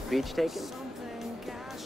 beach taken?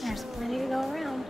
There's plenty to go around.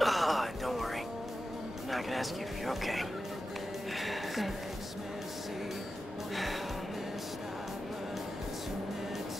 Ah, don't worry. I'm not gonna ask you if you're okay. Good.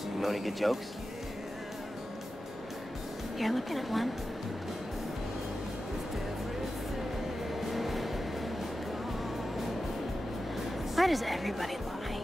You know any good jokes? You're looking at one. Why does everybody lie?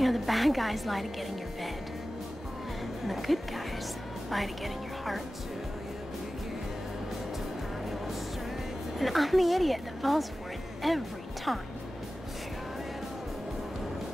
You know, the bad guys lie to get in your bed. And the good guys lie to get in your heart. And I'm the idiot that falls for it every time.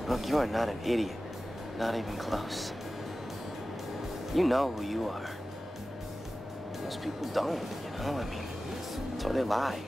Look, you are not an idiot. Not even close. You know who you are. Most people don't, you know? I mean, that's why they lie.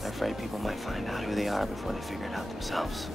They're afraid people might find out who they are before they figure it out themselves.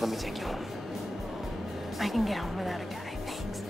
Let me take you home. I can get home without a guy, thanks.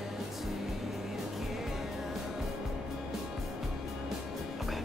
Okay.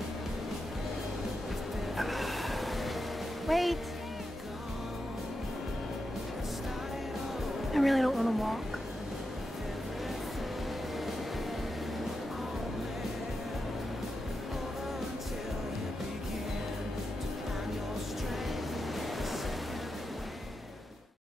Wait. I really don't want to walk.